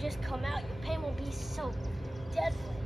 just come out, your pain will be so deadly.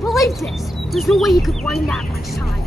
Believe this. There's no way you could rain that much time.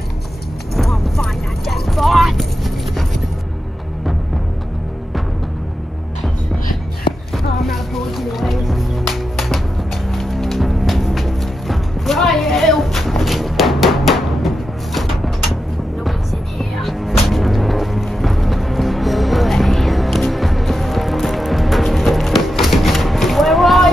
I'll find that dead bot. I'm not going to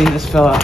Thing this fell out.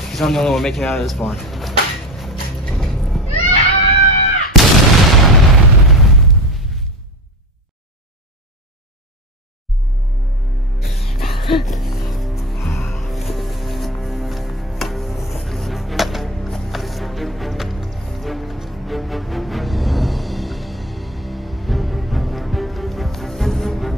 Because I'm the only one making out of this barn.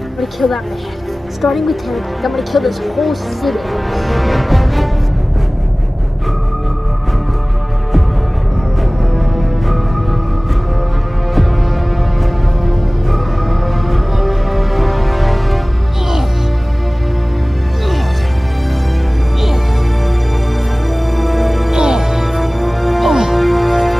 I'm gonna kill that man. Starting with him, I'm gonna kill this whole city.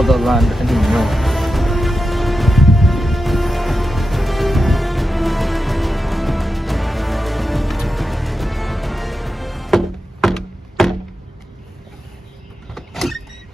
Are not motherland anymore.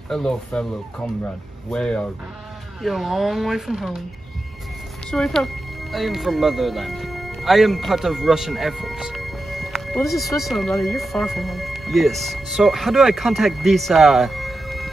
Hello, fellow comrade. Where are you? You're a long way from home. So where you from? I am from motherland. I am part of Russian Air Force. Well, this is Switzerland, buddy. You're far from home. Yes. So how do I contact these, uh,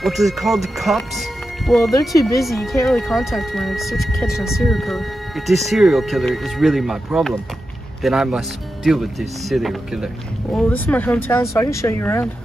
what is it called, cops? Well, they're too busy. You can't really contact them search catching a serial killer. If this serial killer is really my problem, then I must deal with this serial killer. Well, this is my hometown, so I can show you around.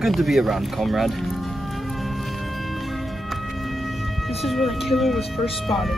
Good to be around, comrade. This is where the killer was first spotted.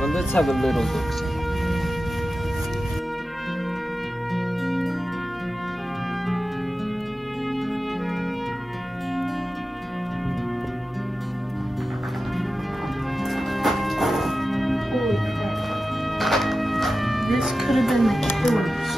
Well, let's have a little look. This could have been the killer's.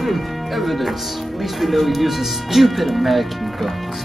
Hmm, evidence. At least we know he uses stupid American guns.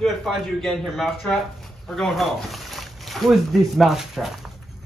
Knew I'd find you again here, Mousetrap. We're going home. Who is this mousetrap?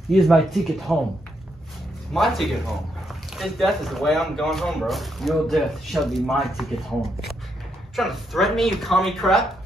He is my ticket home. My ticket home. His death is the way I'm going home, bro. Your death shall be my ticket home. You're Trying to threaten me, you commie crap?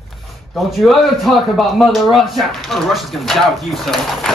Don't you ever talk about Mother Russia! Mother Russia's gonna die with you, son.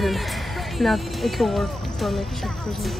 Used to a garden. Now it could work for a makeshift prison.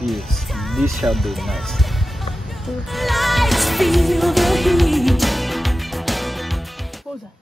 Yes, this shall be nice. Lights feel the heat. What was that?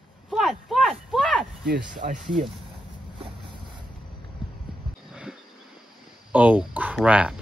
Yes, I see him. Oh crap.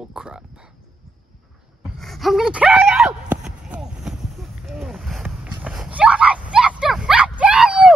Oh, crap. I'm gonna kill you! Shoot my sister! How dare you!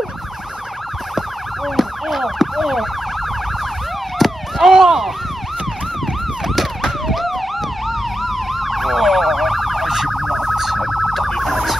I should not have done that.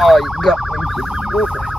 oh, you got me pretty good.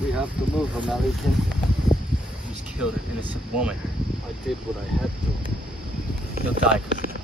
We have to move, American. You just killed an innocent woman. I did what I had to. You'll die 'cause of.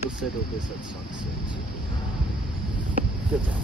We'll settle this at sunset. Good job.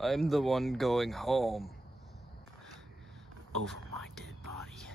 I'm the one going home. Over my dead body.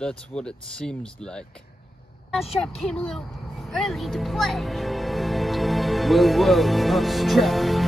That's what it seems like. Mousetrap came a little early to play. Whoa, whoa, mousetrap.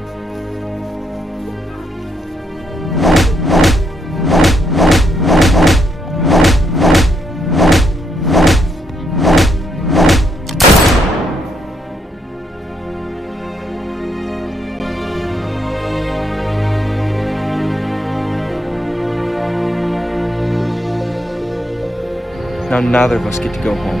Now neither of us get to go home.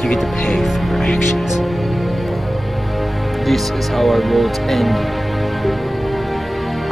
You get to pay for your actions. This is how our roads end.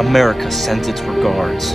America sends its regards.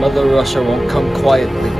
Mother Russia won't come quietly.